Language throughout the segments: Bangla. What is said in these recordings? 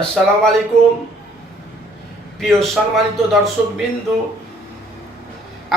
আসসালামু আলাইকুম প্রিয় সম্মানিত দর্শক বিন্দু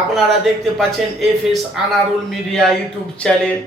আপনারা দেখতে পাচ্ছেন F S Anarul media YouTube channel.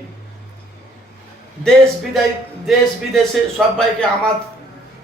দেশ বিদায়, দেশ বিদেশে সবাইকে আমার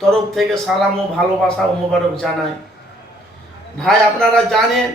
তরফ থেকে সালাম ও ভালোবাসা ও মোবারক জানাই। ভাই, আপনারা জানেন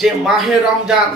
যে মাহে রমজান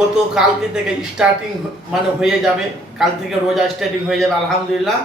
গত কালকে থেকে স্টার্টিং মানে হয়ে যাবে, কাল থেকে রোজা স্টার্টিং হয়ে যাবে, আলহামদুলিল্লাহ।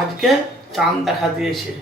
আজকে চাঁদ দেখা দিয়েছে।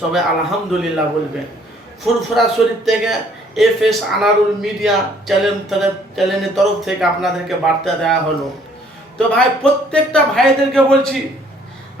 সবাই আলহামদুলিল্লাহ বলবেন ফুরফুরা শরীফ থেকে F S Anarul media channel চ্যানেলের তরফ থেকে আপনাদেরকে বার্তা দেওয়া হলো। তো ভাই, প্রত্যেকটা ভাইদেরকে বলছি,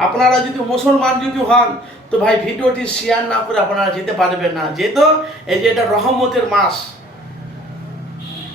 আপনারা যদি মুসলমান যদি হন, তো ভাই, ভিডিওটি শেয়ার না করে আপনারা যেতে পারবেন না। যেহেতু এই যে এটা রহমতের মাস,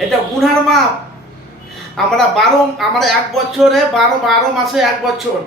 এটা গুনার মাপ আমরা বারো, আমরা এক বছরে বারো বারো মাসে এক বছর।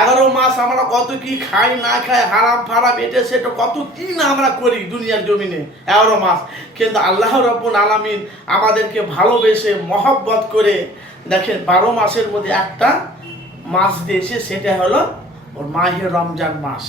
এগারো মাস আমরা কত কি খাই, না খাই, হারাম ফারাম, এটা সেটা কত কি না আমরা করি দুনিয়ার জমিনে, এগারো মাস। কিন্তু আল্লাহ রব্বুল আলামিন আমাদেরকে ভালোবেসে মহব্বত করে, দেখেন বারো মাসের মধ্যে একটা মাস দিয়েছে, সেটা হলো ওর মাহের রমজান মাস।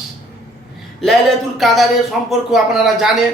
লাইলাতুল কাদারের সম্পর্ক আপনারা জানেন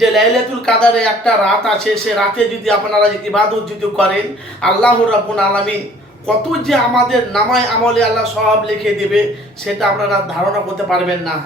যে লাইলাতুল কাদারে একটা রাত আছে, সে রাতে যদি আপনারা ইবাদত যদি করেন, আল্লাহ রাব্বুল আলামিন কত যে আমাদের নামায় আমলে আল্লাহ সব লিখে দেবে, সেটা আপনারা ধারণা করতে পারবেন না।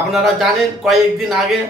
আপনারা জানেন কয়েকদিন আগে,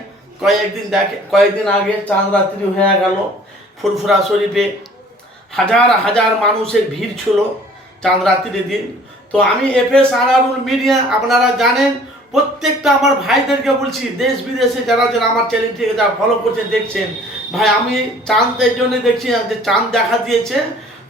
কয়েকদিন দেখে কয়েকদিন আগে চাঁদ রাত্রি হয়ে গেল, ফুরফুরা শরীফে হাজার হাজার মানুষের ভিড় ছিল চাঁদ রাত্রির দিন। তো আমি এফ এফএস আনারুল মিডিয়া, আপনারা জানেন, প্রত্যেকটা আমার ভাইদেরকে বলছি, দেশ বিদেশে যারা যারা আমার চ্যানেলটিকে যারা ফলো করছেন, দেখছেন, ভাই, আমি চাঁদের জন্য দেখছি যে চাঁদ দেখা দিয়েছে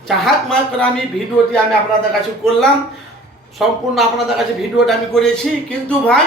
চাহাত মাল করে আমি ভিডিওটি আমি আপনাদের কাছে করলাম। সম্পূর্ণ আপনাদের কাছে ভিডিওটা আমি করেছি। কিন্তু ভাই,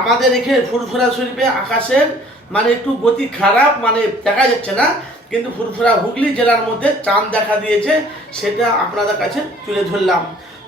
আমাদের এখানে ফুরফুরা শরীফে আকাশের মানে একটু গতি খারাপ মানে দেখা যাচ্ছে না। কিন্তু ফুরফুরা হুগলি জেলার মধ্যে চাঁদ দেখা দিয়েছে, সেটা আপনাদের কাছে তুলে ধরলাম।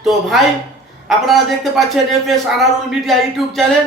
তো ভাই আপনারা দেখতে পাচ্ছেন F S Anarul media YouTube channel.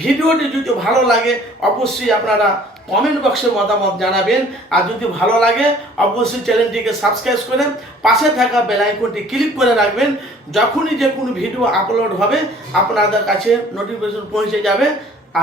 ভিডিওটি যদি ভালো লাগে, অবশ্যই আপনারা কমেন্ট বক্সে মতামত জানাবেন। আর যদি ভালো লাগে, অবশ্যই চ্যানেলটিকে সাবস্ক্রাইব করেন পাশে থাকা বেল আইকনটি ক্লিক করে রাখবেন। যখনই যে কোনো ভিডিও আপলোড হবে, আপনাদের কাছে নোটিফিকেশন পৌঁছে যাবে।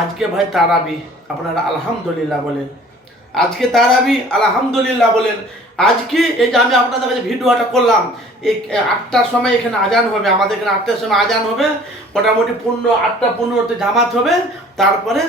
আজকে ভাই তারাবি, আপনারা আলহামদুলিল্লাহ বলেন। আজকে তারাবি আলহামদুলিল্লাহ বলেন, আজকে এই যে আমি আপনাদের কাছে ভিডিওটা করলাম, এই আটটার সময় এখানে আজান হবে, আমাদের এখানে আটটার সময় আজান হবে, মোটামুটি পনেরো, আটটা পনেরোতে জামাত হবে, তারপরে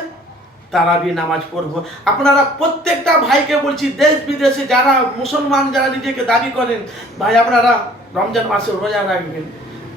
তারাবি নামাজ পড়ব। আপনারা প্রত্যেকটা ভাইকে বলছি, দেশ বিদেশে যারা মুসলমান যারা নিজেকে দাবি করেন, ভাই আপনারা রমজান মাসে রোজা রাখবেন,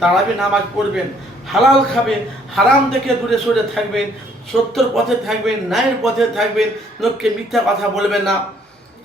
তারাবি নামাজ পড়বেন, হালাল খাবেন, হারাম থেকে দূরে সরে থাকবেন সত্যর পথে থাকবেন, ন্যায়ের পথে থাকবেন, লোককে মিথ্যা কথা বলবেন না।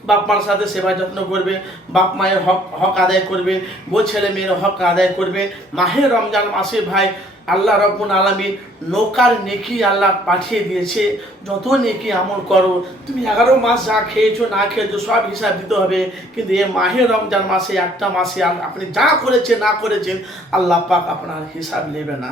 বাপ মার সাথে সেবা যত্ন করবে, বাপ মায়ের হক হক আদায় করবে, বউ ছেলে মেয়ের হক আদায় করবে। মাহে রমজান মাসে ভাই, আল্লাহ রব্বুল আলমী নৌকার নেকি আল্লাহ পাঠিয়ে দিয়েছে। যত নেকি আমল করো, তুমি এগারো মাস যা খেয়েছো, না খেয়েছো, সব হিসাব দিতে হবে। কিন্তু এ মাহে রমজান মাসে, একটা মাসে আপনি যা করেছেন, না করেছেন, আল্লাহ পাক আপনার হিসাব নেবে না।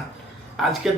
আজকে